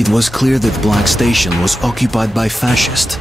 It was clear that Black Station was occupied by fascists.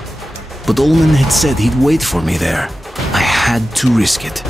But Ullman had said he'd wait for me there. I had to risk it.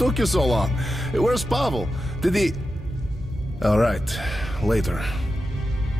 Took you so long? Where's Pavel? Did he... Alright, later.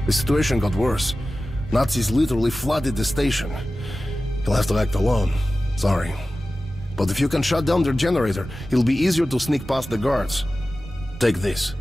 The situation got worse. Nazis literally flooded the station. He'll have to act alone. Sorry. But if you can shut down their generator, it'll be easier to sneak past the guards. Take this.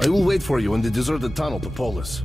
I will wait for you in the deserted tunnel to Polis.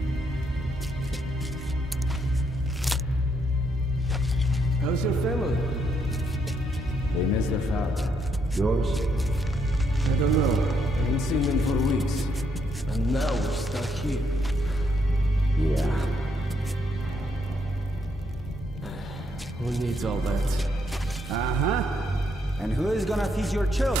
Your children,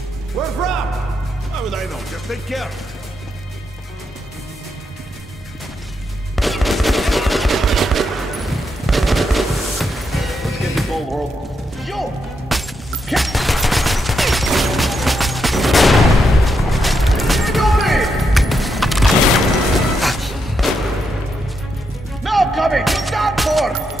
coming! Stop for!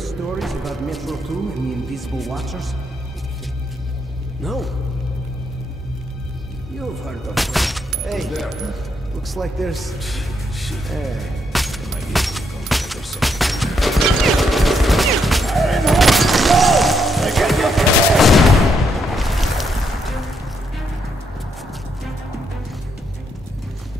The stories about Metro 2 and the Invisible Watchers? No. You've heard of them. Hey, there. looks like there's... Hey.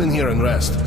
Climb in here and rest.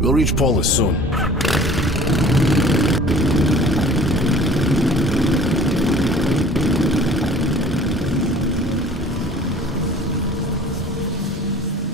We'll reach Polis soon.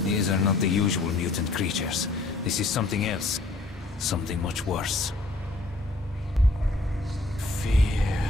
These are not the usual mutant creatures. This is something else. Something much worse. Fear.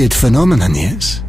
Wicked phenomenon, yes?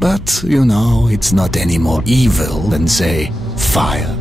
But, you know, it's not any more evil than, say, fire.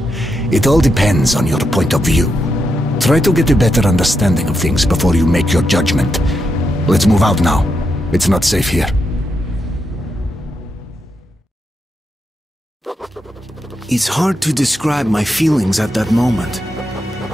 It all depends on your point of view. Try to get a better understanding of things before you make your judgment. Let's move out now. It's not safe here. It's hard to describe my feelings at that moment.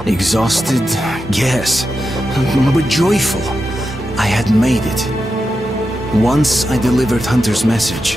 Exhausted, yes, but joyful. I had made it. Once I delivered Hunter's message,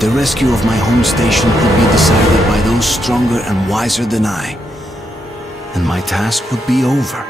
the rescue of my home station could be decided by those stronger and wiser than I. And my task would be over.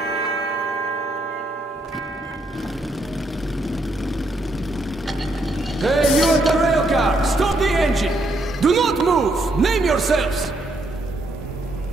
Hey, you at the rail car! Stop the engine! Do not move! Name yourselves!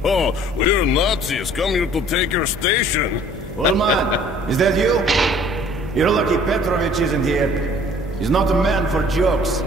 Oh, we're Nazis come here to take your station. Well, man, is that you? You're lucky Petrovich isn't here. He's not a man for jokes.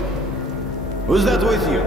Who's that with you?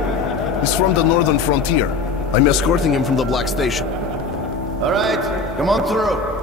He's from the northern frontier. I'm escorting him from the Black Station. All right, come on through.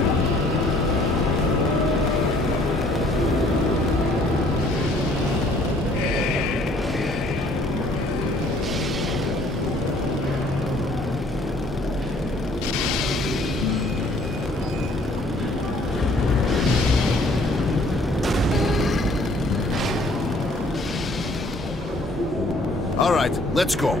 Let's go.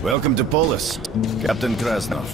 Welcome to Polis, Captain Krasnov.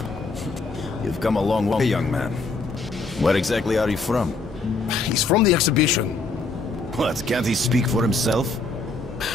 You've come a long way, young man. Where exactly are you from? He's from the exhibition. What, can't he speak for himself?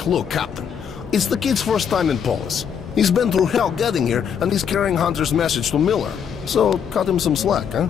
Look, Captain, it's the kid's first time in Polis. He's been through hell getting here, and he's carrying Hunter's message to Miller. So, cut him some slack, huh?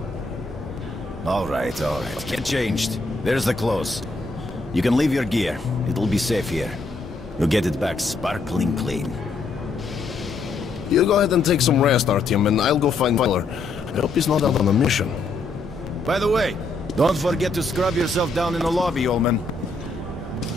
All right, all right. Get changed. There's the clothes. You can leave your gear. It'll be safe here. You'll get it back sparkling clean. You go ahead and take some rest, Artyom, and I'll go find Miller. I hope he's not out on a mission. By the way, don't forget to scrub yourself down in the lobby, Ullman.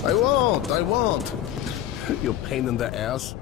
I won't, I won't. you pain in the ass.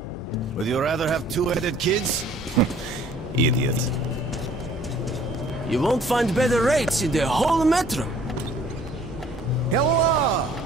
Would you rather have two-headed kids? Idiot. You won't find better rates in the whole metro. Hello!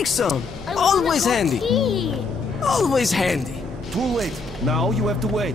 Take some. I Always handy. ski. Always handy. Too late. Now you have to wait.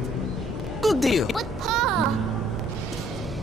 Good deal. But Pa,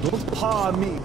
Don't paw me.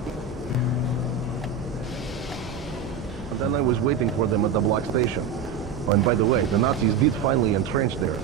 And then I was waiting for them at the block station. Oh, and by the way, the Nazis did finally entrench there.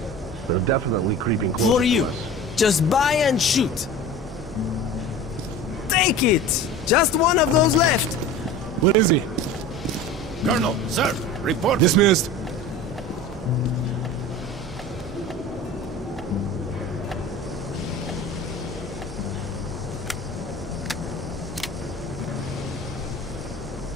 They're definitely creeping closer For to you. Just buy and shoot. Take it. Just one of those left. Where is he? Colonel, sir, report. Dismissed.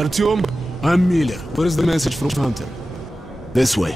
Artyom, I'm Miller. Where is the message from Hunter? This way.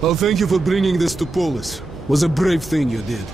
Well, thank you for bringing this to Polis. Was a brave thing you did.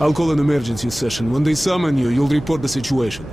I'll call an emergency session. When they summon you, you'll report the situation.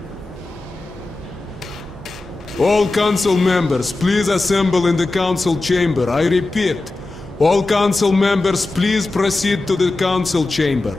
All council members, please assemble in the council chamber. I repeat, all council members, please proceed to the council chamber.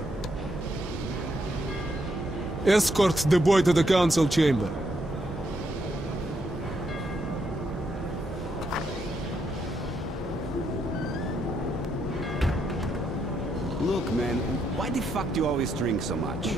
Escort the boy to the council chamber. Look, man, why the fuck do you always drink so much?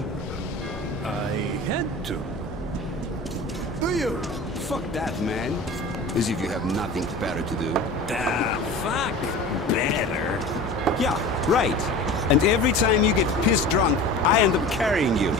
I had to. Do you? Fuck that, man. As if you have nothing better to do. Ah, fuck. Better. Yeah, right. And every time you get pissed drunk, I end up carrying you.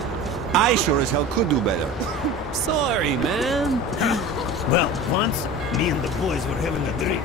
I sure as hell could do better. Sorry, man. well, once, me and the boys were having a drink.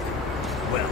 Well,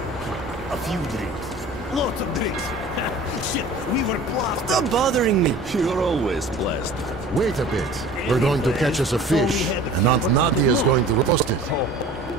a few drinks. Lots of drinks. Shit, we were blasted. Stop bothering me. You're always blessed. Wait a bit. We're going to catch us a fish, and Aunt Nadia is going to roast it. Oh.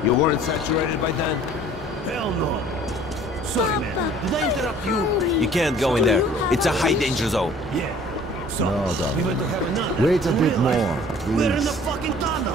You weren't saturated by then? Hell no. Sorry, man. Did I interrupt you? You can't go in there. It's a high danger zone. Yeah. So, No, darling. we went to have another. Wait a bit realize more, We're in the fucking tunnel.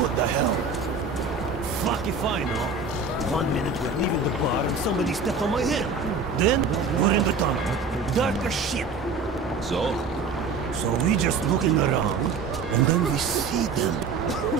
What the hell? Fuck if I know. One minute we're leaving the bar and somebody stepped on my hand. Then, we're in the tunnel. Dark as shit. So? So we just looking around, and then we see them.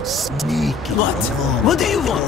Sneaking. What? What do you want?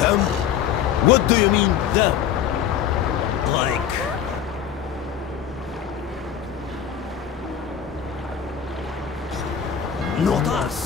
Them? What do you mean, them? Like... Not us.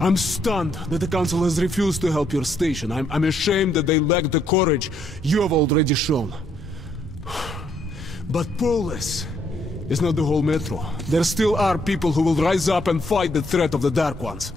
I'm stunned that the Council has refused to help your station. I'm, I'm ashamed that they lack the courage you have already shown. But Polis is not the whole Metro. There still are people who will rise up and fight the threat of the Dark Ones.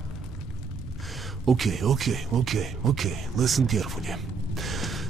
Okay, okay, okay, okay. Listen carefully.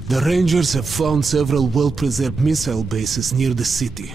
The Rangers have found several well-preserved missile bases near the city.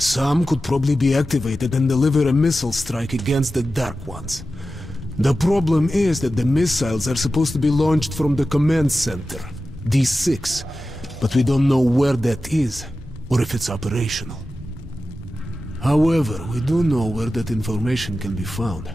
Some could probably be activated and deliver a missile strike against the Dark Ones. The problem is that the missiles are supposed to be launched from the command center, D6, but we don't know where that is, or if it's operational. However, we do know where that information can be found.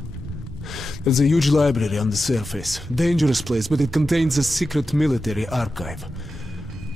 There's a huge library on the surface. Dangerous place, but it contains a secret military archive.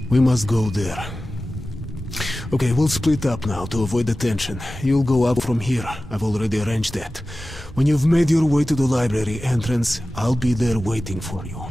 We must go there. Okay, we'll split up now to avoid the tension. You'll go up from here. I've already arranged that. When you've made your way to the library entrance, I'll be there waiting for you.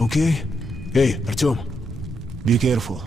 Okay? Hey, Artyom. Be careful.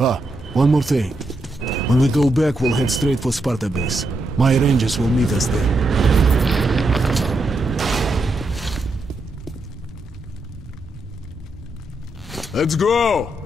Ah, one more thing. When we go back, we'll head straight for Sparta base. My rangers will meet us there. Let's go!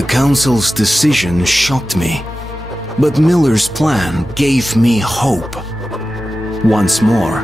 The Council's decision shocked me, but Miller's plan gave me hope. Once more,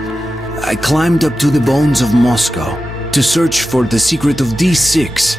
I climbed up to the bones of Moscow to search for the secret of D6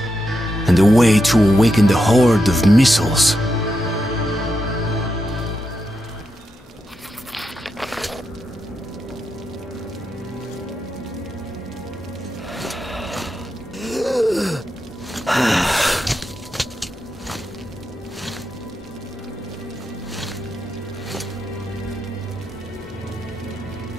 and a way to awaken the hoard of missiles.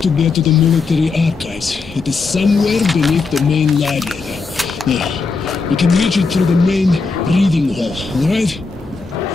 To get to the military archives. It is somewhere beneath the main library. Now, we can reach it through the main reading hall, alright?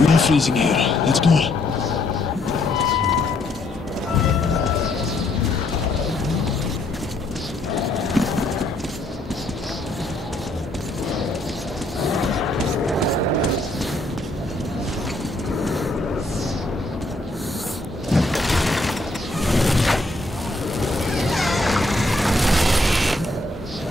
No freezing here. Let's go.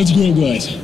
Let's go, guys.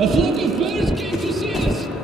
A flock of birds came to see us.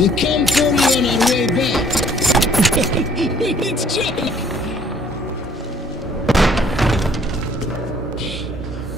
We'll come for you on our way back. it's joke.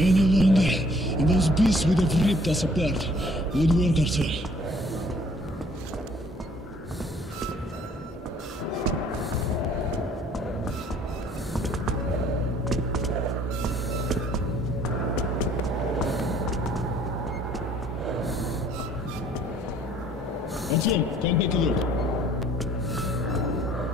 Any longer, those beasts would have ripped us apart. Good work,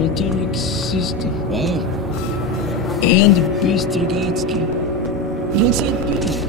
motoric system. Wow. And Bystrigatsky. Don't sound bad.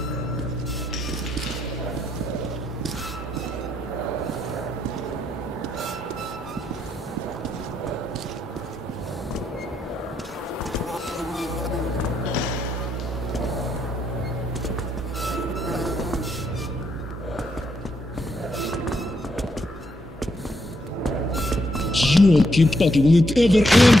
Keep talking. Will it ever end?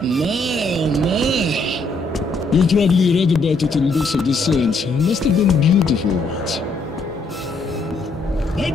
My, oh my. You've probably read about it in books of the saints. It must have been beautiful ones. I!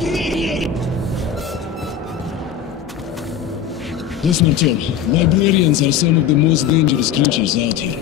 Listen, Tom, librarians are some of the most dangerous creatures out here.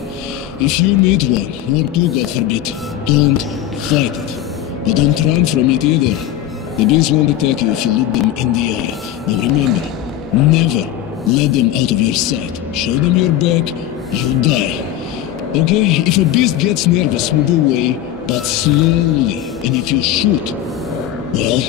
If you meet one, or two, God forbid, don't fight it. But don't run from it either. The bees won't attack you if you look them in the eye. Now remember, never let them out of your sight. Show them your back, you die. Okay? If a beast gets nervous, move away, but slowly. And if you shoot, well,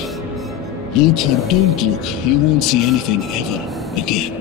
look or don't look, you won't see anything ever again.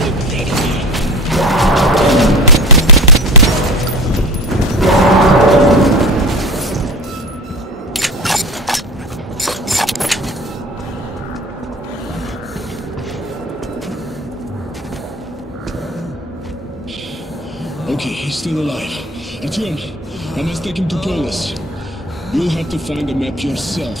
Find the map yourself.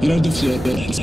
Are the floor plans.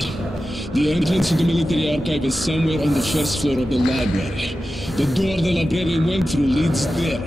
The entrance to the military archive is somewhere on the first floor of the library. The door the librarian went through leads there.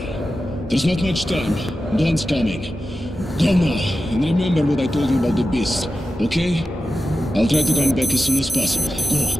There's not much time. Dawn's coming. Go now, and remember what I told you about the beast, okay? I'll try to come back as soon as possible. Go.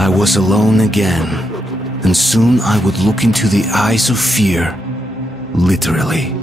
I was alone again, and soon I would look into the eyes of fear, literally.